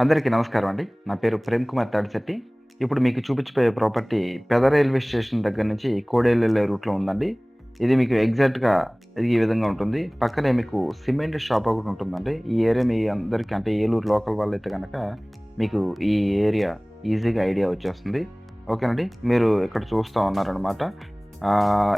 అందరికీ నమస్కారం అండి. నా పేరు ప్రేమ్ కుమార్ తాడిశెట్టి. ఇప్పుడు మీకు చూపించిపోయే ప్రాపర్టీ పెద రైల్వే స్టేషన్ దగ్గర నుంచి కోడేలెళ్ళే రూట్‌లో ఉందండి. ఇది మీకు ఎగ్జాక్ట్‌గా ఈ విధంగా ఉంటుంది. పక్కనే మీకు సిమెంట్ షాప్ ఒకటి ఉంటుందండి. ఈ ఏరియా మీ అందరికీ అంటే ఏలూరు లోకల్ వాళ్ళైతే కనుక మీకు ఈ ఏరియా ఈజీగా ఐడియా వచ్చేస్తుంది. ఓకేనండి. మీరు ఇక్కడ చూస్తా ఉన్నారనమాట.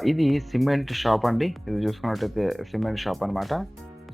ఇది సిమెంట్ షాప్ అండి. ఇది చూసుకున్నట్టయితే సిమెంట్ షాప్ అనమాట.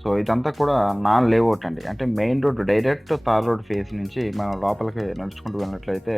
సో, ఇదంతా కూడా నాన్ లేఅవుట్ అండి. అంటే main road direct tar road face నుంచి మనం లోపలికి నడుచుకుంటూ వెళ్ళినట్లయితే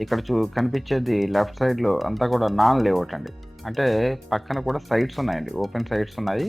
ఇక్కడ చూ కనిపించేది లెఫ్ట్ సైడ్‌లో అంతా కూడా నాన్ లేఅవుట్ అండి. అంటే పక్కన కూడా సైట్స్ ఉన్నాయండి. ఓపెన్ సైట్స్ ఉన్నాయి.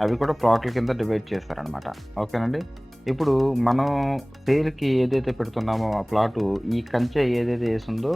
అవి కూడా ప్లాట్‌ల కింద డివైడ్ చేశారనమాట. ఓకేనండి. ఇప్పుడు మనం సేల్‌కి ఏదైతే పెడుతున్నామో ఆ ప్లాటు ఈ కంచె ఏదైతే వేసిందో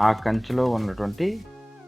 ఆ కంచెలో ఉన్నటువంటి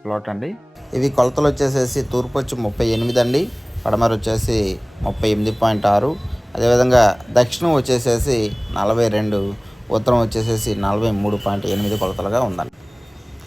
ప్లాట్ అండి. ఇవి కొలతలు వచ్చేసేసి తూర్పు వచ్చి 38 అండి. పడమర వచ్చేసి 38.6 అదేవిధంగా దక్షిణం వచ్చేసేసి 42 ఉత్తరం వచ్చేసేసి 43.8 కొలతలుగా ఉందండి.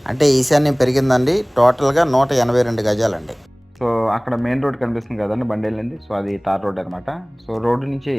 అంటే ఈశాన్యం పెరిగిందండి. టోటల్‌గా 182 గజాలండి. సో, అక్కడ మెయిన్ రోడ్ కనిపిస్తుంది కదండి బండెళ్ళింది. సో, అది తార్ రోడ్ అనమాట. సో, రోడ్డు నుంచి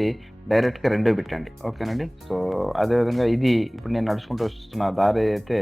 డైరెక్ట్‌గా రెండో పెట్టండి అండి. ఓకేనండి. సో, అదేవిధంగా ఇది ఇప్పుడు నేను నడుచుకుంటూ వస్తున్న దారి అయితే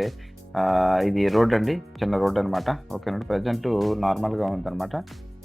ఇది రోడ్ అండి. చిన్న రోడ్ అనమాట. ఓకేనండి. ప్రెజెంటు నార్మల్‌గా ఉందన్నమాట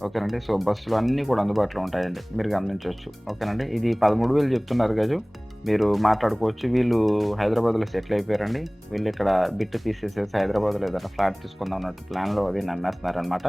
ఓకేనండి. సో, బస్సులు అన్నీ కూడా అందుబాటులో ఉంటాయండి. మీరు గమనించవచ్చు ఓకేనండి. ఇది 13,000 చెప్తున్నారు గజు మీరు మాట్లాడుకోవచ్చు. వీళ్ళు హైదరాబాద్‌లో సెటిల్ అయిపోయారండి. వీళ్ళు ఇక్కడ బిట్ తీసేసేసి హైదరాబాద్‌లో ఏదైనా ఫ్లాట్ తీసుకుందాం అన్నట్టు ప్లాన్‌లో అది నమ్మేస్తున్నారనమాట.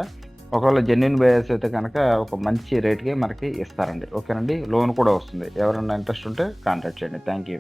ఒకవేళ జెన్యున్ బయర్స్ అయితే కనుక ఒక మంచి రేట్‌కే మనకి ఇస్తారండి. ఓకేనండి. లోన్ కూడా వస్తుంది. ఎవరైనా ఇంట్రెస్ట్ ఉంటే కాంటాక్ట్ చేయండి. Thank you.